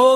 Oh,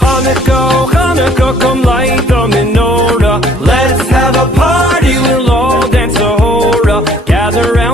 Hanukkah, Hanukkah, come light the menorah. Let's have a party, we'll all dance a hora.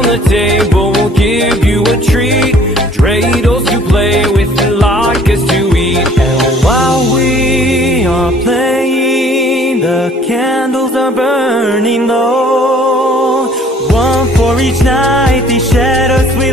The table, we'll give you a treat. Dreidels to play with latkes to eat. And while we are playing, the candles are burning low. One for each night, these shadows we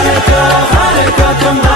حركة حركة تمام